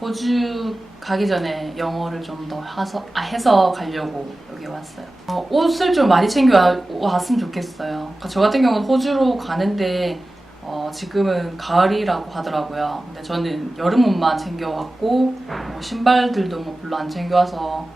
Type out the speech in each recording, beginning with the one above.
호주 가기 전에 영어를 좀 더 해서, 아, 해서 가려고 여기 왔어요. 어, 옷을 좀 많이 챙겨 와- 왔으면 좋겠어요. 그러니까 저 같은 경우는 호주로 가는데 어, 지금은 가을이라고 하더라고요. 근데 저는 여름 옷만 챙겨왔고 뭐 신발들도 뭐 별로 안 챙겨와서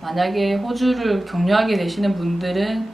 만약에 호주를 격려하게 되시는 분들은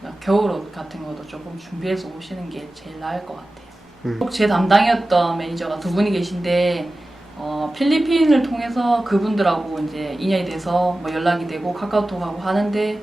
그냥 겨울 옷 같은 것도 조금 준비해서 오시는 게 제일 나을 것 같아요. 음. 꼭제 담당이었던 매니저가 두 분이 계신데 어, 필리핀을 통해서 그분들하고 이제 인연이 돼서 뭐 연락이 되고 카카오톡하고 하는데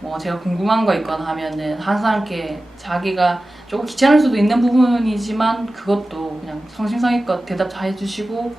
뭐 제가 궁금한 거 있거나 하면은 항상 이렇게 자기가 조금 귀찮을 수도 있는 부분이지만 그것도 그냥 성심성의껏 대답 잘 해주시고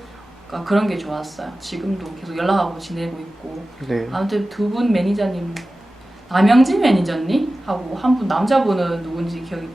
그러니까 그런 게 좋았어요. 지금도 계속 연락하고 지내고 있고 네. 아무튼 두 분 매니저님 남영진 매니저님 하고 한 분 남자분은 누군지 기억이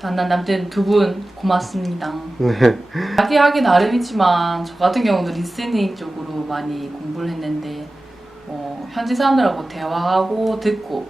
잘안 아무튼 두 분 고맙습니다. 네. 자기 하기 나름이지만 저 같은 경우는 리스닝 쪽으로 많이 공부를 했는데 뭐 현지 사람들하고 대화하고 듣고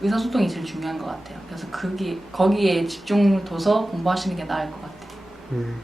의사소통이 제일 중요한 것 같아요. 그래서 그게 거기에 집중을 둬서 공부하시는 게 나을 것 같아요. 음.